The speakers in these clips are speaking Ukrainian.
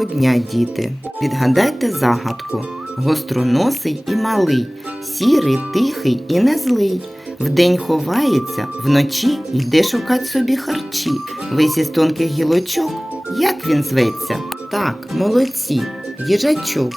Доброго дня, діти! Відгадайте загадку. Гостроносий і малий, сірий, тихий і не злий. Вдень ховається, вночі йде шукать собі харчі. Весь із тонких гілочок, як він зветься? Так, молодці, їжачок.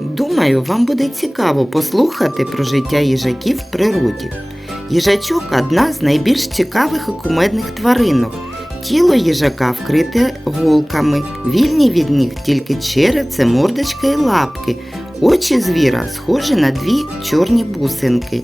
Думаю, вам буде цікаво послухати про життя їжаків в природі. Їжачок одна з найбільш цікавих і кумедних тваринок. Тіло їжака вкрите голками, вільні від них тільки черевце, мордочка і лапки. Очі звіра схожі на дві чорні бусинки.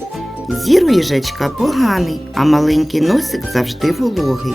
Зір у їжачка поганий, а маленький носик завжди вологий.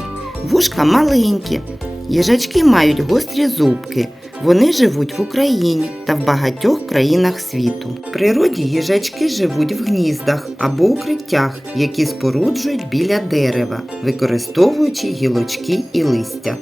Вушка маленькі. Їжачки мають гострі зубки. Вони живуть в Україні та в багатьох країнах світу. В природі їжачки живуть в гніздах або укриттях, які споруджують біля дерева, використовуючи гілочки і листя.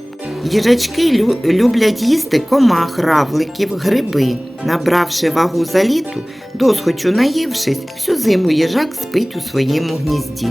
Їжачки лю- люблять їсти комах, равликів, гриби. Набравши вагу за літу, досхочу наївшись, всю зиму їжак спить у своєму гнізді.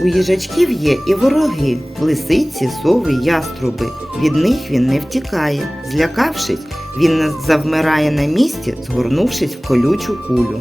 У їжачків є і вороги лисиці, сови, яструби. Від них він не втікає. Злякавшись, він завмирає на місці, згорнувшись в колючу кулю.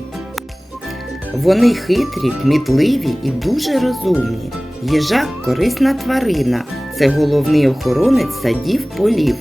Вони хитрі, кмітливі і дуже розумні. Їжак корисна тварина, це головний охоронець садів полів.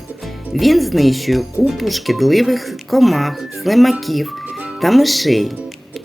Він знищує купу шкідливих комах, слимаків та мишей.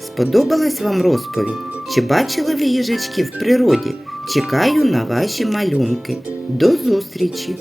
Сподобалась вам розповідь? Чи бачили ви їжачки в природі? Чекаю на ваші малюнки. До зустрічі!